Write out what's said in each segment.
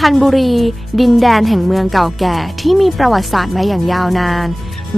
สุพรรณบุรี ดินแดนแห่งเมืองเก่าแก่ที่มีประวัติศาสตร์มาอย่างยาวนาน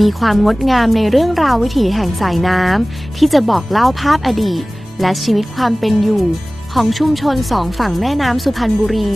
มีความงดงามในเรื่องราววิถีแห่งสายน้ำที่จะบอกเล่าภาพอดีต และชีวิตความเป็นอยู่ของชุมชนสองฝั่งแม่น้ำสุพรรณบุรี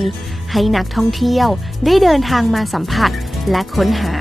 ให้นักท่องเที่ยวได้เดินทางมาสัมผัสและค้นหา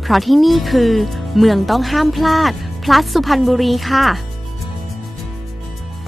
เพราะที่นี่คือ เมืองต้องห้ามพลาด พลัสสุพรรณบุรีค่ะ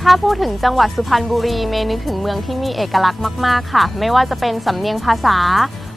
ถ้าพูดถึงจังหวัดสุพรรณบุรีเมย์นึกถึงเมืองที่มีเอกลักษณ์มาก ๆ ค่ะ ไม่ว่าจะเป็นสำเนียงภาษา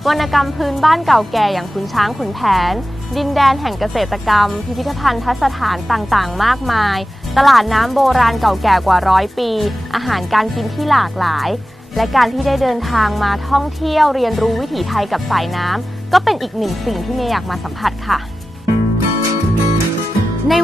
วรรณกรรมพื้นบ้านเก่าแก่อย่างขุนช้างขุนแผน ดินแดนแห่งเกษตรกรรม พิพิธภัณฑสถานต่างๆ มากมาย ตลาดน้ำโบราณเก่าแก่กว่าร้อยปี อาหารการกินที่หลากหลาย และการที่ได้เดินทางมาท่องเที่ยวเรียนรู้วิถีไทยกับสายน้ำก็เป็นอีกหนึ่งสิ่งที่เมย์อยากมาสัมผัสค่ะ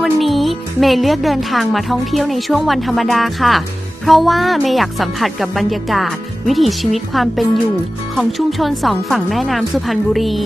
วันนี้เมย์เลือกเดินทางมาท่องเที่ยวในช่วงวันธรรมดาค่ะ เพราะว่าเมย์อยากสัมผัสกับบรรยากาศ วิถีชีวิตความเป็นอยู่ ของชุมชนสองฝั่งแม่น้ำสุพรรณบุรี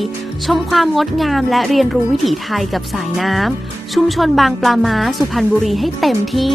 ชมความงดงามและเรียนรู้วิถีไทยกับสายน้ำชุมชนบางปลาม้าสุพรรณบุรีให้เต็มที่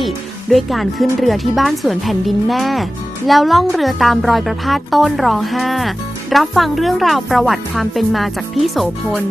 ด้วยการขึ้นเรือที่บ้านสวนแผ่นดินแม่ แล้วล่องเรือตามรอยประพาสต้นรอห้ารับฟังเรื่องราวประวัติความเป็นมาจากพี่โสพล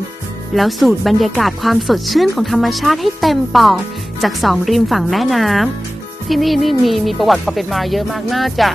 แล้วสูดบรรยากาศความสดชื่นของธรรมชาติให้เต็มปอด จากสองริมฝั่งแม่น้ำที่นี่นี่มีมีประวัติความเป็นมาเยอะมากน่าจะ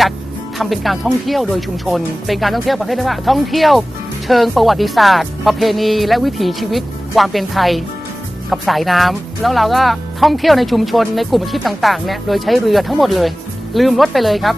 จัดทำเป็นการท่องเที่ยวโดยชุมชน เป็นการท่องเที่ยวประเภทที่ว่า ท่องเที่ยวเชิงประวัติศาสตร์ ประเพณีและวิถีชีวิตความเป็นไทยกับสายน้ำแล้วเราก็ท่องเที่ยวในชุมชนในกลุ่มอาชีพต่างๆเนี่ยโดยใช้เรือทั้งหมดเลย ลืมรถไปเลยครับ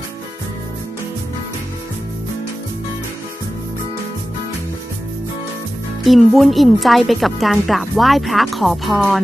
อิ่มบุญอิ่มใจไปกับการกราบไหว้พระขอพร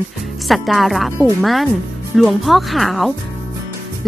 สักการะปู่มั่น หลวงพ่อขาว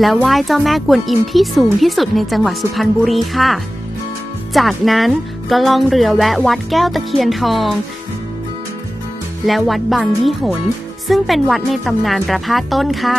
และไหว้เจ้าแม่กวนอิมที่สูงที่สุดในจังหวัดสุพรรณบุรีค่ะ จากนั้นก็ล่องเรือแวะวัดแก้วตะเคียนทอง และวัดบางยี่หน ซึ่งเป็นวัดในตำนานประพาสต้นค่ะ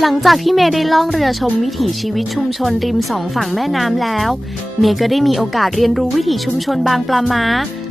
หลังจากที่เมย์ได้ล่องเรือชมวิถีชีวิตชุมชนริมสองฝั่งแม่น้ำแล้ว เมย์ก็ได้มีโอกาสเรียนรู้วิถีชุมชนบางปลาม้า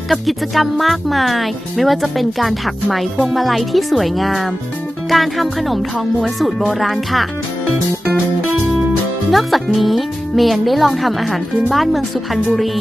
กับกิจกรรมมากมาย ไม่ว่าจะเป็นการถักไหมพวงมาลัยที่สวยงาม การทำขนมทองม้วนสูตรโบราณค่ะ นอกจากนี้เมย์ยังได้ลองทำอาหารพื้นบ้านเมืองสุพรรณบุรี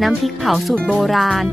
น้ำพริกเผาสูตรโบราณ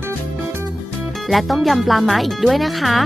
และต้มยำปลาม้าอีกด้วยนะคะ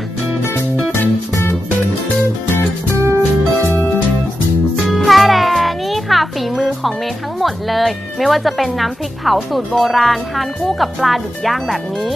ของเมย์ทั้งหมดเลย ไม่ว่าจะเป็นน้ำพริกเผาสูตรโบราณ ทานคู่กับปลาดุกย่างแบบนี้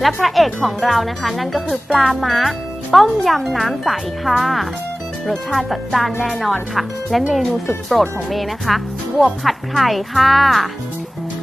และพระเอกของเรานะคะ นั่นก็คือปลาม้า ต้มยำน้ำใสค่ะ รสชาติจัดจ้านแน่นอนค่ะ และเมนูสุดโปรดของเมย์นะคะบวบผัดไข่ค่ะ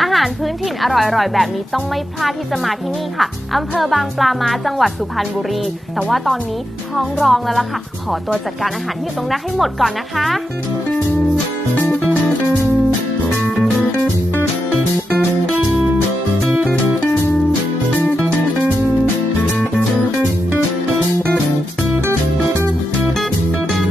อาหารพื้นถิ่นอร่อยๆ แบบนี้ต้องไม่พลาดที่จะมาที่นี่ค่ะ อำเภอบางปลาม้าจังหวัดสุพรรณบุรี แต่ว่าตอนนี้ท้องร้องแล้วล่ะค่ะ ขอตัวจัดการอาหารที่อยู่ตรงหน้าให้หมดก่อนนะคะ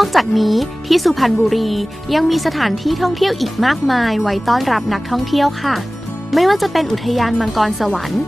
อกจากนี้ที่สุพรรณบุรียังมีสถานที่ท่องเที่ยวอีกมากมายไว้ต้อนรับนักท่องเที่ยวค่ะ ไม่ว่าจะเป็นอุทยานมังกรสวรรค์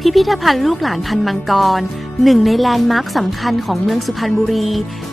พิพิธภัณฑ์ลูกหลานพันมังกร หนึ่งในแลนด์มาร์คสำคัญของเมืองสุพรรณบุรี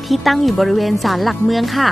ที่ตั้งอยู่บริเวณศาลหลักเมืองค่ะ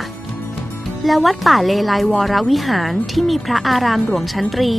และวัดป่าเลไลวรวิหารที่มีพระอารามหลวงชั้นตรี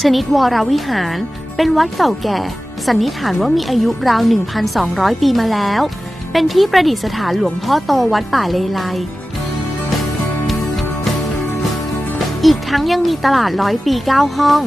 ชนิดวรวิหาร เป็นวัดเก่าแก่ สันนิษฐานว่ามีอายุราว 1,200 ปีมาแล้ว เป็นที่ประดิษฐานหลวงพ่อโตวัดป่าเลไล อีกทั้งยังมีตลาดร้อยปี 9 ห้อง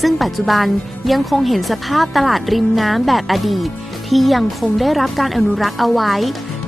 ซึ่งปัจจุบันยังคงเห็นสภาพตลาดริมน้ำแบบอดีต ที่ยังคงได้รับการอนุรักษ์เอาไว้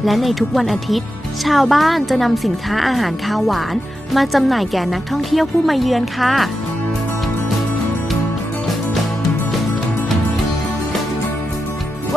และในทุกวันอาทิตย์ ชาวบ้านจะนำสินค้าอาหารคาวหวาน มาจำหน่ายแก่นักท่องเที่ยวผู้มาเยือนค่ะ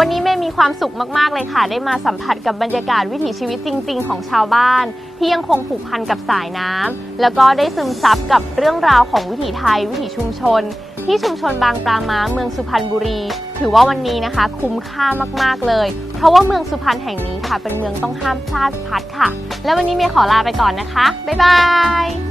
วันนี้เมย์มีความสุขมากๆเลยค่ะ ได้มาสัมผัสกับบรรยากาศวิถีชีวิตจริง ๆ ของชาวบ้าน ที่ยังคงผูกพันกับสายน้ำแล้วก็ได้ซึมซับกับเรื่องราวของวิถีไทย วิถีชุมชน ที่ชุมชนบางปลาม้าเมืองสุพรรณบุรี ถือว่าวันนี้นะคะ คุ้มค่ามากๆเลย เพราะว่าเมืองสุพรรณแห่งนี้ค่ะ เป็นเมืองต้องห้ามพลาดพัดค่ะ และวันนี้เมย์ขอลาไปก่อนนะคะบ๊ายบาย